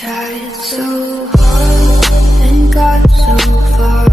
tried so hard and got so far,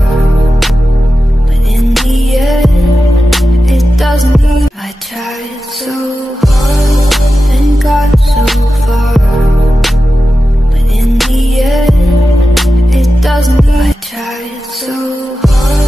but in the end, it doesn't mean I tried so hard and got so far, but in the end, it doesn't mean I tried so hard.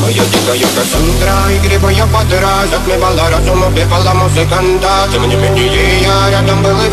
Моя дикая Кассандра, игривая подра Затмевала разум, убивала музыканта Тем не менее я рядом был и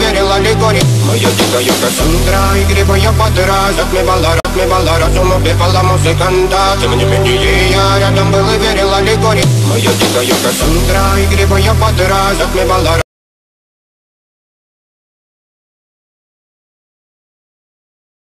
верил аллегории Моя дикая Кассандра, игривая подра Затмевала, затмевала разум, убивала музыканта Тем не менее я рядом был и верил аллегории Моя дикая Кассандра, игривая подра Затмевала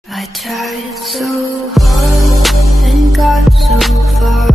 I tried so hard and got so far,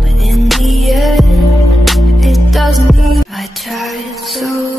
but in the end, it doesn't mean I tried so hard.